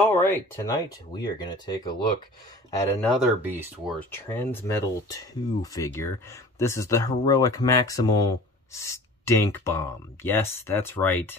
All right, tonight we are going to take a look at another Beast Wars Transmetal 2 figure. This is the Heroic Maximal Stinkbomb. Yes, that's right.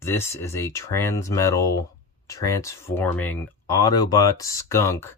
This is a Transmetal transforming Autobot skunk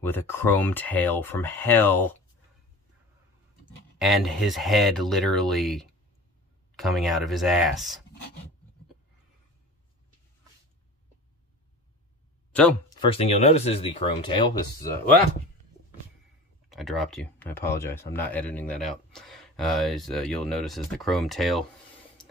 with a chrome tail from hell and his head literally coming out of his ass. So, first thing you'll notice is the chrome tail. This is, uh, ah! I dropped you. I apologize. I'm not editing that out. Uh, is, uh, you'll notice is the chrome tail.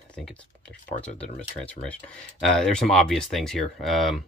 I think it's, there's parts of it that are mistransformation. Uh, there's some obvious things here. Um,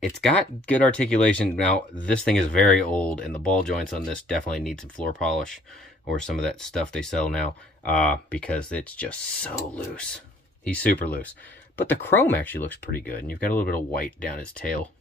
it's got good articulation. Now, this thing is very old, and the ball joints on this definitely need some floor polish or some of that stuff they sell now uh, because it's just so loose. He's super loose. But the chrome actually looks pretty good. And you've got a little bit of white down his tail.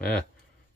Eh,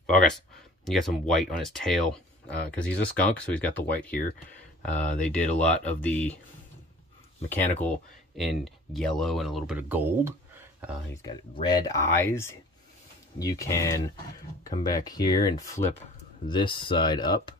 focus. You got some white on his tail. Because uh, he's a skunk, so he's got the white here. Uh, they did a lot of the mechanical in yellow and a little bit of gold. Uh, he's got red eyes. You can come back here and flip this side up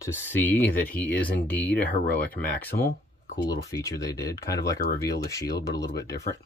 to see that he is indeed a heroic maximal. Cool little feature they did. Kind of like a reveal the shield, but a little bit different.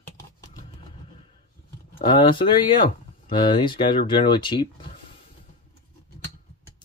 Uh, so there you go. Uh, these guys are generally cheap.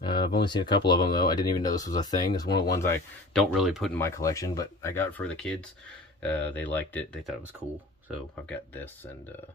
Uh, I've only seen a couple of them, though. I didn't even know this was a thing. It's one of the ones I don't really put in my collection, but I got for the kids. Uh, they liked it. They thought it was cool. So I've got this and uh,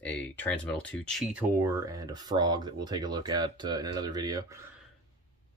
a Transmetal 2 Cheetor and a Frog that we'll take a look at in another video.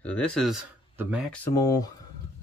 So this is the Maximal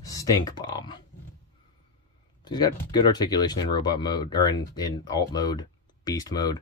Stinkbomb. So he's got good articulation in robot mode, or in, in alt mode beast mode.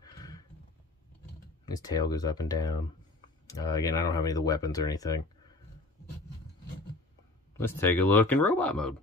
His tail goes up and down. Uh, again, I don't have any of the weapons or anything. Let's take a look in robot mode.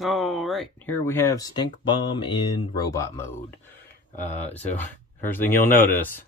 Alright, here we have Stinkbomb in robot mode. Uh, so, first thing you'll notice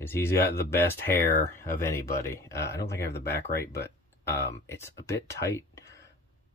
is he's got the best hair of anybody. Uh, I don't think I have the back right, but um, it's a bit tight.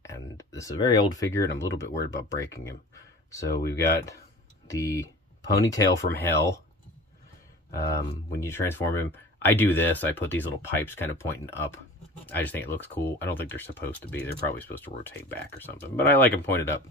And this is a very old figure, and I'm a little bit worried about breaking him. So we've got the ponytail from hell. Um, when you transform him, I do this. I put these little pipes kind of pointing up. I just think it looks cool. I don't think they're supposed to be. They're probably supposed to rotate back or something. But I like them pointed up.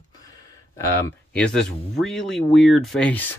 Um, he has this really weird face.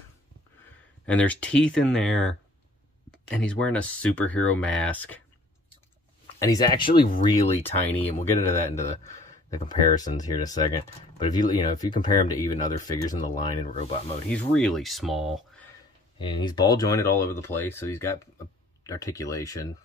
And there's teeth in there. And he's wearing a superhero mask. And he's actually really tiny. And we'll get into that into the, the comparisons here in a second. But if you you know if you compare him to even other figures in the line in robot mode, he's really small, and he's ball jointed all over the place. So he's got articulation.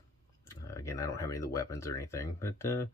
Uh, again, I don't have any of the weapons or anything, but uh,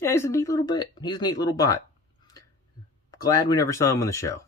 yeah, he's a neat little bit. He's a neat little bot. Glad we never saw him on the show.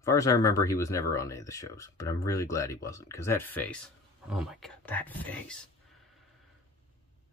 As far as I remember, he was never on any of the shows, but I'm really glad he wasn't because that face. Oh my god, that face.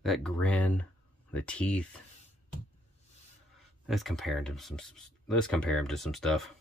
That grin, the teeth. Let's compare him to some let's compare him to some stuff.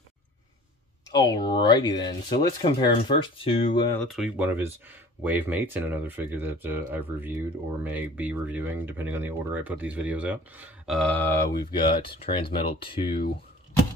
Alrighty then, so let's compare him first to, uh, let's see, one of his wave mates and another figure that uh, I've reviewed or may be reviewing depending on the order I put these videos out. Uh, we've got Transmetal 2,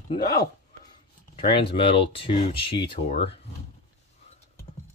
no, Transmetal 2 Cheetor.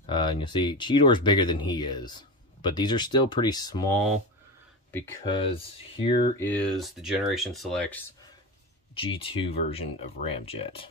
Uh, and you'll see Cheetor's bigger than he is, but these are still pretty small because here is the Generation Selects G2 version of Ramjet.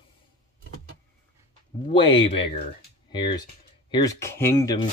Way bigger. Here's here's Kingdom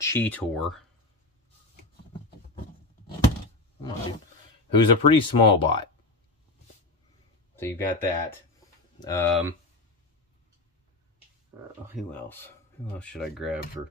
Cheetor. Come on. Who's a pretty small bot. So you've got that. Um, who else? Who else should I grab for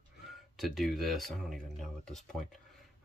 to do this? I don't even know at this point.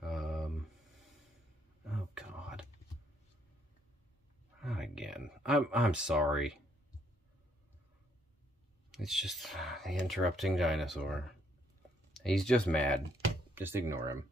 Um, oh God. Not again. I'm I'm sorry. It's just the interrupting dinosaur. He's just mad. Just ignore him.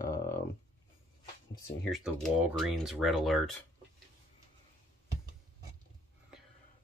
Um, let's see. Here's the Walgreens red alert.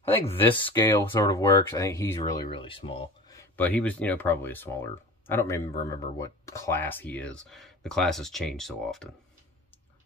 I think this scale sort of works. I think he's really, really small. But he was, you know, probably a smaller. I don't remember, remember what class he is. The classes change so often.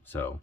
So,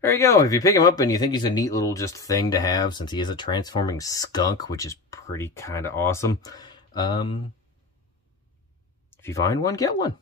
there you go. If you pick him up and you think he's a neat little just thing to have, since he is a transforming skunk, which is pretty kind of awesome, Um, if you find one, get one.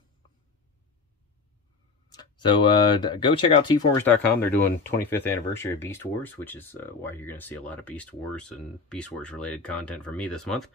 So uh, go check out tformers.com. They're doing 25th anniversary of Beast Wars, which is uh, why you're going to see a lot of Beast Wars and Beast Wars related content from me this month.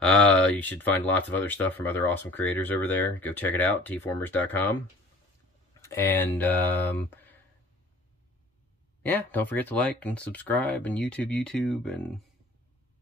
Uh, you should find lots of other stuff from other awesome creators over there. Go check it out, tformers.com. And um, yeah, don't forget to like and subscribe and YouTube, YouTube, and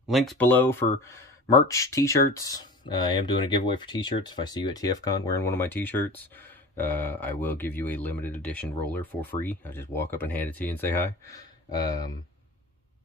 links below for merch, t-shirts. Uh, I am doing a giveaway for t-shirts. If I see you at TFCon wearing one of my t-shirts, uh, I will give you a limited edition roller for free. I just walk up and hand it to you and say hi. Um,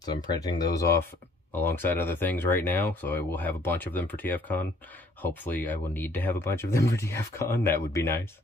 so I'm printing those off alongside other things right now. So I will have a bunch of them for TFCon. Hopefully I will need to have a bunch of them for TFCon. That would be nice.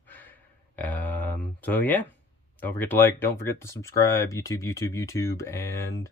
Um, so yeah, don't forget to like, don't forget to subscribe, YouTube, YouTube, YouTube, and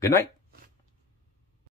good night.